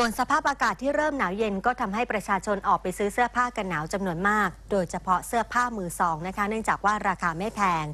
ส่วนสภาพอากาศที่เริ่มหนาวเย็นก็ทำให้ประชาชนออกไปซื้อเสื้อผ้ากันหนาวจำนวนมาก โดยเฉพาะเสื้อผ้ามือสองนะคะ เนื่องจากว่าราคาไม่แพง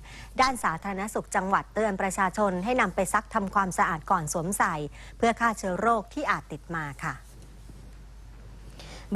ด้านสาธารณสุขจังหวัดเตือนประชาชนให้นำไปซักทำความสะอาดก่อนสวมใส่ เพื่อฆ่าเชื้อโรคที่อาจติดมาค่ะ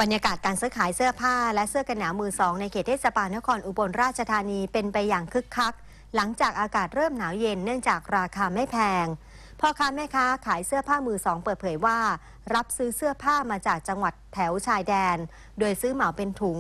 บรรยากาศการซื้อขายเสื้อผ้าและเสื้อกันหนาวมือสองในเขตเทศบาลนครอุบลราชธานีเป็นไปอย่างคึกคัก หลังจากอากาศเริ่มหนาวเย็นเนื่องจากราคาไม่แพง พ่อค้าแม่ค้าขายเสื้อผ้ามือสองเปิดเผยว่า รับซื้อเสื้อผ้ามาจากจังหวัดแถวชายแดน โดยซื้อเหมาเป็นถุง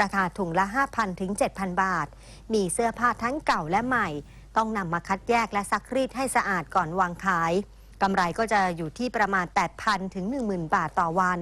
ราคาถุงละ 5,000 ถึง 7,000 บาท มีเสื้อผ้าทั้งเก่าและใหม่ ต้องนำมาคัดแยกและซักรีดให้สะอาดก่อนวางขายกำไรก็จะอยู่ที่ประมาณ 8,000 ถึง 10,000 บาทต่อวัน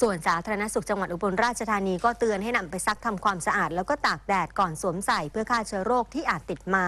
ส่วนสาธารณสุขจังหวัดอุบลราชธานีก็เตือนให้นำไปซักทำความสะอาดแล้วก็ตากแดดก่อนสวมใส่เพื่อฆ่าเชื้อโรคที่อาจติดมา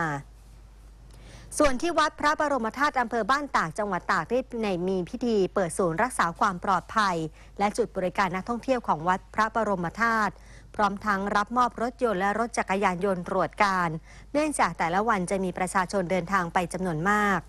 ส่วนที่วัดพระบรมธาตุอำเภอบ้านตากจังหวัดตากได้ในมีพิธี เปิดศูนย์รักษาความปลอดภัย และจุดบริการนักท่องเที่ยวของวัดพระบรมธาตุพร้อมทั้งรับมอบรถยนต์และรถจักรยานยนต์ตรวจการ เนื่องจากแต่ละวันจะมีประชาชนเดินทางไปจำนวนมาก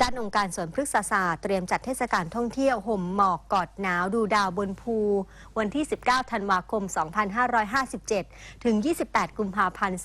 ด้านองค์การสวนพฤกษศาสตร์เตรียมจัดเทศกาลท่องเที่ยวห่มหมอกกอดหนาวดูดาวบนภู วันที่ 19 ธันวาคม 2557 ถึง 28 กุมภาพันธ์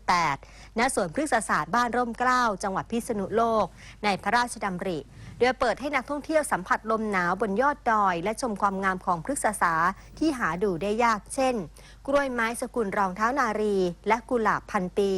2558 ณ สวนพฤกษศาสตร์บ้านร่มเกล้า จังหวัดพิษณุโลก ในพระราชดำริโดยเปิดให้นักท่องเที่ยวสัมผัสลมหนาวบนยอดดอย และชมความงามของพฤกษศาที่หาดูได้ยากเช่น กล้วยไม้สกุลรองเท้านารี และกุหลาบพันปี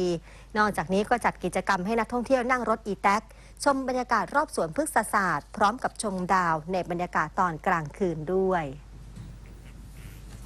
นอกจากนี้ก็จัดกิจกรรมให้นักท่องเที่ยวนั่งรถอีแท็กชมบรรยากาศรอบสวนพฤกษศาสตร์ พร้อมกับชมดาวในบรรยากาศตอนกลางคืนด้วย